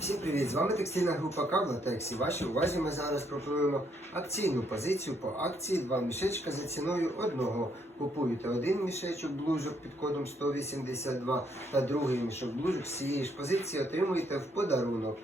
Всім привіт! З вами текстильна група Кавла Тексі. Вашій увазі ми зараз пропонуємо акційну позицію по акції два мішечка за ціною одного. Купуєте один мішечок блужок під кодом 182 та другий мішок блужок з цієї ж позиції отримуєте в подарунок.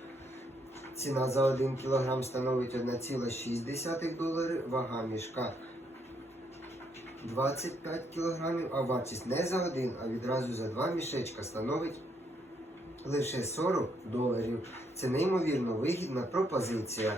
Ціна за 1 кг становить 1,6 долари, вага мішка 25 кг, а вартість не за один, а відразу за два мішечка становить лише 40 доларів. Це неймовірно вигідна пропозиція.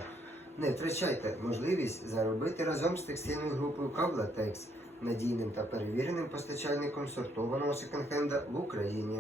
Не втрачайте можливість заробити разом з текстильною групою Кавлатекс, надійним та перевіреним постачальником сортованого секонд-хенда в Україні.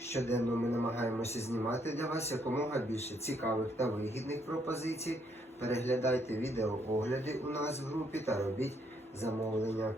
Щоденно ми намагаємося знімати для вас якомога більше цікавих та вигідних пропозицій. Переглядайте відеоогляди у нас в групі та робіть замовлення.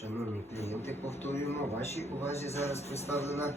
Шановні клієнти, повторюємо, вашій увазі зараз представлена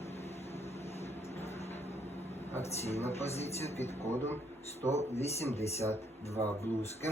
акційна позиція під кодом 182 блузки.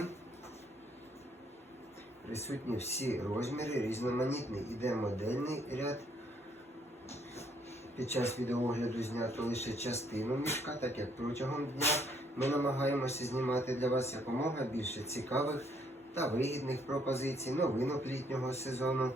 Присутні всі розміри, різноманітний іде модельний ряд. Під час відеогляду знято лише частину мішка, так як протягом дня ми намагаємося знімати для вас якомога більше цікавих та вигідних пропозицій, новинок літнього сезону,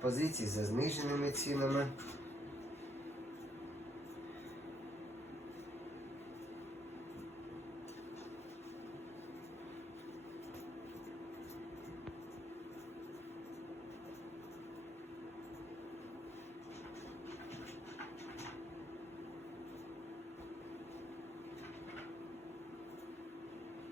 позицій за зниженими цінами.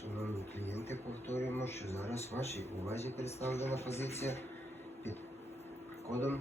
Шановні клієнти, повторюємо, що зараз вашій увазі представлена позиція під кодом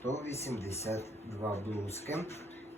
182 блузки.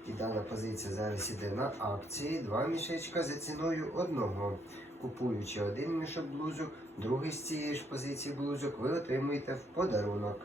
І дана позиція зараз іде на акції. Два мішечка за ціною одного. Купуючи один мішок блузок, другий з цієї ж позиції блузок, ви отримуєте в подарунок.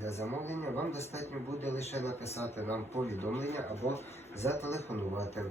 Для замовлення вам достатньо буде лише написати нам повідомлення або зателефонувати.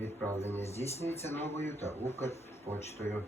Відправлення здійснюється новою та Укрпочтою.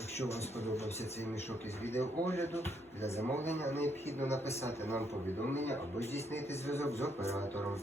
Якщо вам сподобався цей мішок із відеоогляду, для замовлення необхідно написати нам повідомлення або здійснити зв'язок з оператором.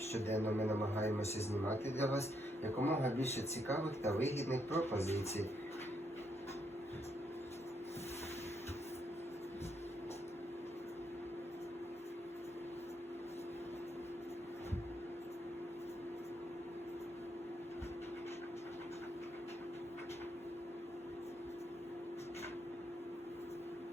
Щоденно ми намагаємося знімати для вас якомога більше цікавих та вигідних пропозицій.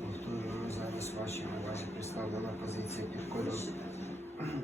Повторюємо зараз вашій увазі представлена позиція під кодом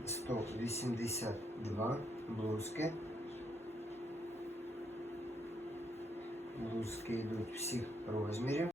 182 блузки. Блузки йдуть всіх розмірів.